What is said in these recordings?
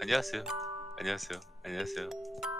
안녕하세요. 안녕하세요. 안녕하세요.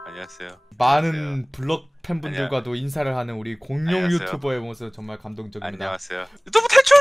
안녕하세요. 많은 블럭 팬분들과도 인사를 하는 우리 공룡 안녕하세요. 유튜버의 모습 정말 감동적입니다. 안녕하세요. 유튜브 탈출!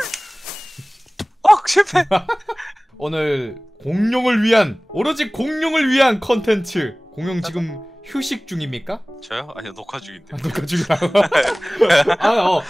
어 실패. 오늘 공룡을 위한 오로지 공룡을 위한 컨텐츠. 공룡 지금 휴식 중입니까? 저요? 아니요 녹화 중인데. 아, 녹화 중이라고. 아, 어.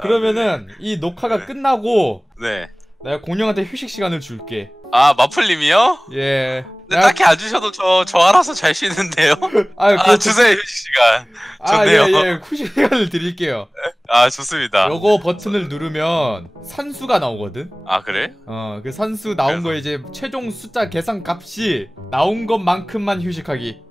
그러면은 이 녹화가 끝나고 네. 내가 공룡한테 휴식 시간을 줄게. 아 마플님이요? 예. 근데 딱히 안 주셔도 저 저 알아서 잘 쉬는데요. 아, 아 그- 주세요 휴식 시간. 아, 예, 좋네요. 예. 휴식 시간을 드릴게요. 아 좋습니다. 요거 버튼을 누르면 산수가 나오거든. 아 그래? 어, 그 산수 나온 그래서? 거 이제 최종 숫자 계산 값이 나온 것만큼만 휴식하기.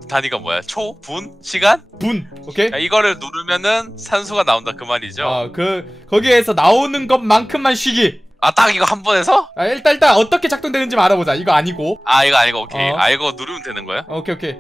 단위가 뭐야? 초, 분, 시간? 분. 오케이? 야, 이거를 누르면은 산수가 나온다 그 말이죠. 어, 그 거기에서 나오는 것만큼만 쉬기. 아 딱 이거 한 번에서? 아, 일단 일단 어떻게 작동되는지 알아보자. 이거 아니고. 아 이거 아니고 오케이. 어. 아 이거 누르면 되는 거야? 어, 오케이, 오케이.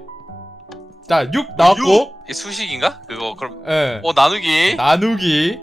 자, 6 나왔고. 이 수식인가? 그거 그럼 예. 어 나누기. 나누기.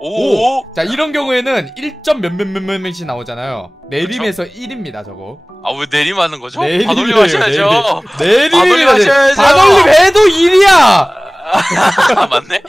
오. 오. 자, 이런 경우에는 1점 몇몇 몇몇 몇이 나오잖아요. 내림에서 1입니다, 저거. 아 왜 내림하는 거죠? 내림이래요, 반올림 하셔야죠. 내림이면 반올림 하셔야죠. 반올림 해도 1이야. 아 맞네.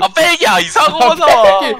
아 빼기야 이상하구나. 아, 빼기.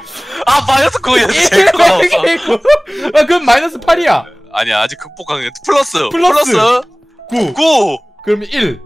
아 마이너스 9였지. 제일 나왔어. 1이고. 아, 그럼 마이너스 8이야. 아니야 아직 극복한 게 플러스. 플러스. 9. 9. 그럼 1.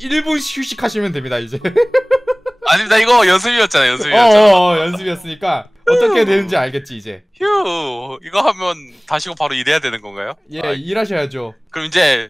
1분 휴식하시면 됩니다, 이제. 아닙니다 이거 연습이었잖아 어, 연습이었잖아. 어, 어, 연습이었으니까 어떻게 되는지 알겠지, 이제. 휴 이거 하면 다시고 바로 일해야 되는 건가요? 예, 아, 일하셔야죠. 그럼 이제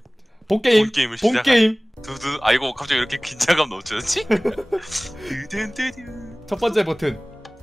본 게임. 본 게임을 본 시작. 게임. 두두 아이고 갑자기 이렇게 긴장감 넘쳤지? 두둔두둔. 첫 번째 버튼.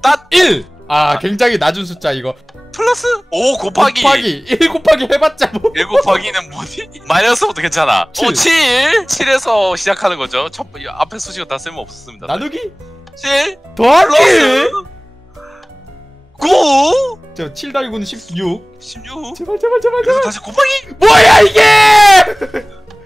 땄 1. 아, 굉장히 낮은 숫자 이거. 플러스 5 곱하기 곱하기 1 곱하기 해 봤자 뭐. 1 곱하기는 뭐니? 마이너스부터 괜찮아. 칠. 오 7. 7에서 시작하는 거죠. 첫 번- 앞에 수식은 다 쓸모 없었습니다. 나누기 7 더하기 플러스 9 저7 더하기 9는 16 16 제발 제발 제발 제발 다시 곱하기 뭐야 이게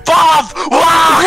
밥! 와!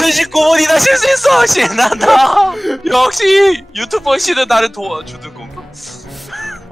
79번이나 쉴 수 있어! 신난다! 역시 유튜버 씨는 나를 도와주는 건가?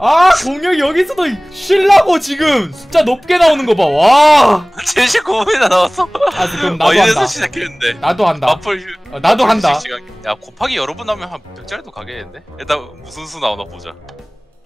아 공룡 여기서도 쉬려고 지금. 숫자 높게 나오는 거 봐 와. 79번이나 나왔어? 아 그럼 어, 나도 이래서 한다. 시작했는데. 나도 한다. 마플 휴... 어, 나도 마플 한다. 시간. 야 곱하기 여러 번 하면 한 100짜리도 가겠는데? 일단 무슨 수 나오나 보자.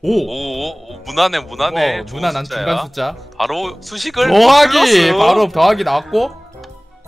오. 오, 오 무난해 무난해. 어, 무난한 숫자야. 중간 숫자 바로 수식을 더하기. 바로 더하기 나왔고.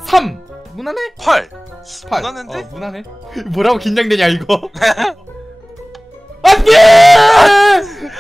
3 무난해? 8 8 무난한데? 어, 무난해? 뭐라고 긴장되냐 이거? 안돼!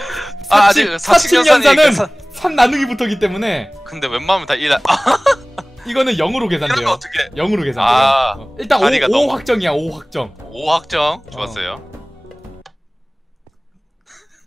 아, 아직 사칙 연산은 연산이 그 사- 3 나누기부터기 때문에 근데 웬만하면 다 1... 아, 이거는 0으로 이러면 계산돼요. 어떻게 0으로 계산돼요. 아, 어, 일단 5, 다리가 너무- 확정이야 5 확정. 5 확정? 좋았어요.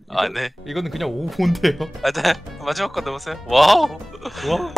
아 네. 이거는 그냥 5인데요. 아, 네. 마지막 거 넣으세요. 와우. 와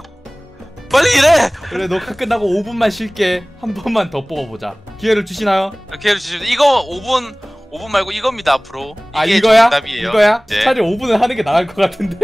빨리 일해. 그래 녹화 끝나고 5분만 쉴게 한 번만 더 뽑아보자 기회를 주시나요? 기회를 주시면 이거 5분 5분 말고 이겁니다 앞으로. 아 이거야? 정답이에요. 이거야? 네. 차라리 5분을 하는 게 나을 것 같은데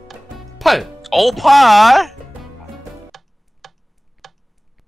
8 오 8.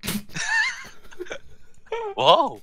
와우.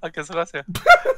아, 계속하세요. 아, 계속하세요.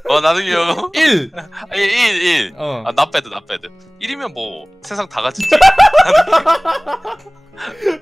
어 나는요. 1 1 1 1. 어. 아, 나 빼드, 나 빼드. 1이면 뭐, 세상 다 같이.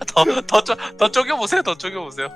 더, 더, 쪼, 더 쪼겨보세요, 더 쪼겨보세요.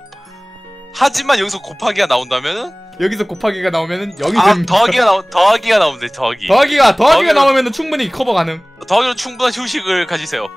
하지만 여기서 곱하기가 나온다면은, 여기서 곱하기가 나오면은 0이 아, 됩니다 더하기가 나오, 더하기가 나오면 돼, 더하기. 더하기가 더하기가 나오면은 충분히 커버 가능 더하기로 충분한 휴식을 가지세요.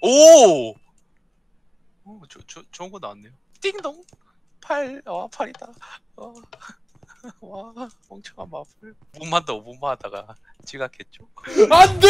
오! 오, 좋은 거 나왔네요. 띵동! 8, 와, 8이다. 어. 와, 멍청한 마블. 5분만 더, 5분만 하다가 지각했죠. 안 돼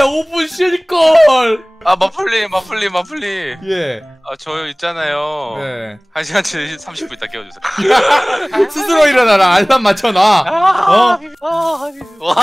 5분 쉴걸 아, 마플님, 마플님, 마플님. 예 아, 저 있잖아요. 네. 1시간 30분 있다 깨워주세요. 스스로 일어나라 알람 맞춰놔 아, 아, 와,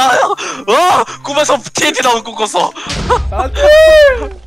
와, 꿈에서 TNT 나온 꿈 꿨어. 안 돼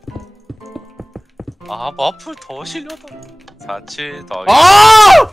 아, 마플 더 실려다. 47 더하기. 아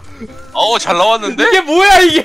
어우, 잘 나왔는데? 이게 뭐야 이게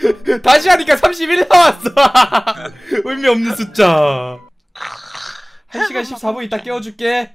다시 하니까 31 나왔어 의미 없는 숫자 1시간 14분 있다 깨워줄게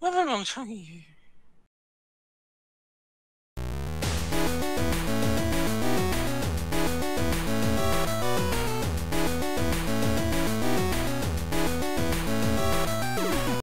마플 멍청이.